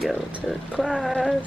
to go to class.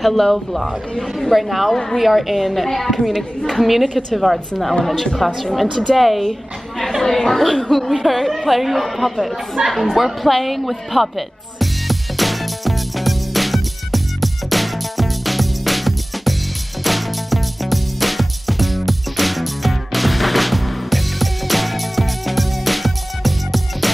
Hello vlog. Right now we are in communi communicative arts in the elementary classroom and today we are playing with puppets. We're playing with puppets.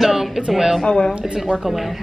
No, it's a whale. Oh well. It's an orca whale.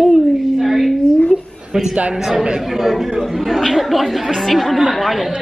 Ooh. What's dinosaur big? I don't know, I've never seen one in the wild.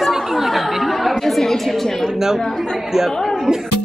Making like a video? It's a YouTube channel. Nope. Yep. Oh.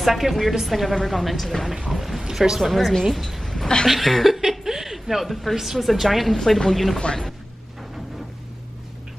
Second weirdest thing I've ever gone into that I'm following. First one was me. No, the first was a giant inflatable unicorn.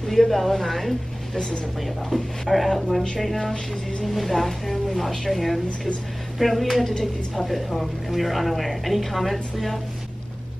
Leah Bell and I, this isn't Leah Bell, are at lunch right now. She's using the bathroom. We washed our hands because apparently we had to take these puppet home and we were unaware. Any comments, Leah?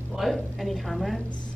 What? Any comments?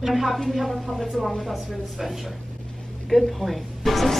I'm happy we have our puppets along with us for this venture. Good point. It's a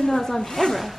Know I was on camera.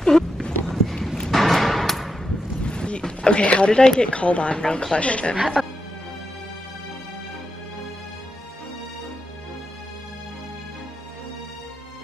Okay, how did I get called on? Real question.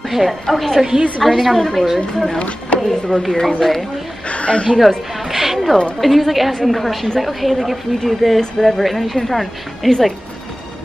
Okay, okay. So he's writing on the board, you know, his little Gary way. And he goes, Kendall! And he was like asking questions, like, okay, like if we do this, whatever. And then he turned around and he's like,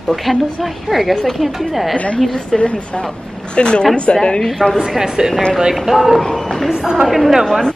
well, Kendall's not here. I guess I can't do that. And then he just did it himself. And no one said sad. anything. We're all just kind of sitting there like, oh, he's talking to no one.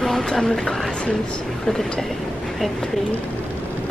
We're all done with classes for the day. I had three,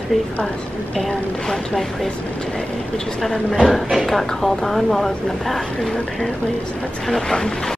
three classes and went to my placement today. We just got out of math. Got called on while I was in the bathroom apparently, so that's kind of fun.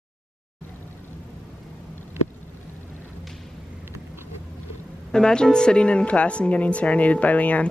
Imagine sitting in class and getting serenaded by Leanne.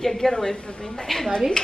Yeah, get away from me. Ready?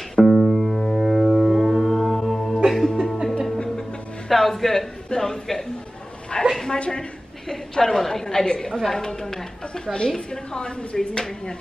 That was good. That was good. I, my turn. I don't want to. I dare you. Okay. I will go next. Okay. Ready? She's gonna call on who's raising their hand?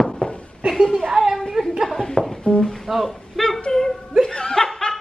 I haven't even gone. Oh.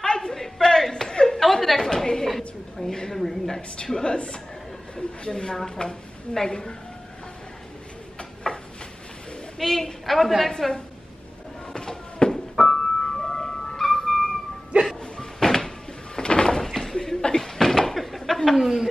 I did it first. I want the next one. Hey, hey. We're playing in the room next to us. Janata. Megan. Me. I want the next one.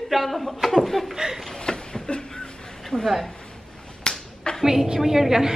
Down the hall. Okay. Me, can we hear it again?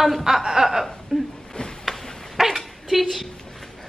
Um, uh, uh, uh. mm. Teach.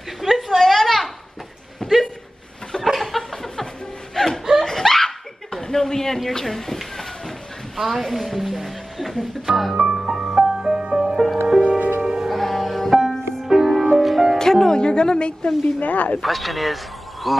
Miss Leanna! This. no, Leanne, your turn. I am the teacher. gonna make them be mad. Question is, who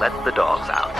let the dogs out?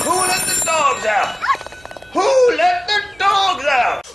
Who let the dogs out? Who let the dogs out?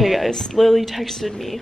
Okay, guys, Lily texted me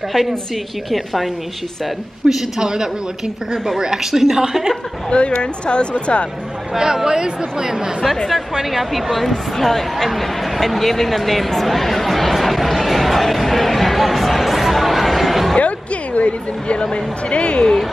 Hide and seek, you can't find me, she said. We should tell her that we're looking for her, but we're actually not. Lily Burns, tell us what's up. Yeah, what is the plan then? Let's start pointing out people and telling and and giving them names. Okay, ladies and gentlemen, today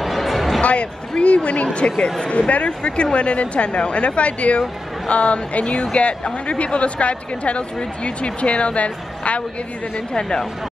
I have three winning tickets. You better freaking win a Nintendo. And if I do, um, and you get 100 people subscribed to Nintendo's YouTube channel, then I will give you the Nintendo.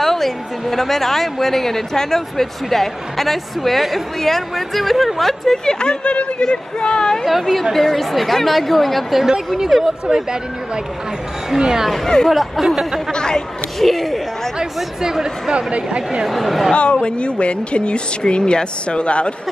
Hello, ladies and gentlemen. I am winning a Nintendo Switch today, and I swear, if Leanne wins it with her one ticket, I'm literally gonna cry. That would be embarrassing. I'm not going up there. Like when you go up to my bed and you're like, I can't. What uh, I can't. I would say what it's about, but I, I can't. Oh, when you win, can you scream yes so loud?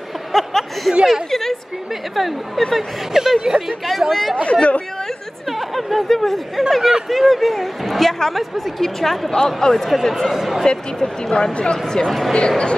Yes. Wait, can I scream it if I if I if I think I win and I it's not I'm not the winner? I'm gonna be my bear. Yeah, how am I supposed to keep track of all? Oh, it's because it's 50, 51, 52.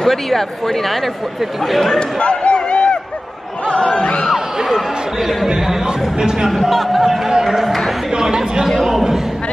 What do you have? 49 or 52?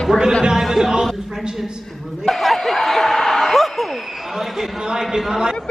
We're gonna dive into all the friendships and relationships. I like it, I like it, I like it.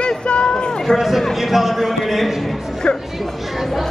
Carissa, can you tell everyone your name?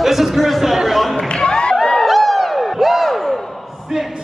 This is Carissa, everyone. Six.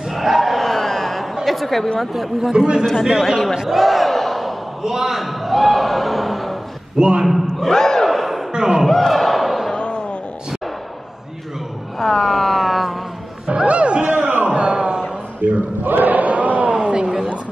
It's okay. We want the we want Who the? Nintendo Stand anyway. One. One. Zero. Uh, Zero. Zero. Zero. Thank goodness.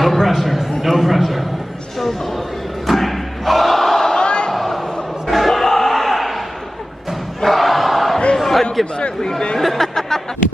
No pressure. No pressure. I'd give up.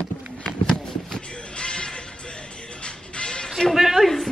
she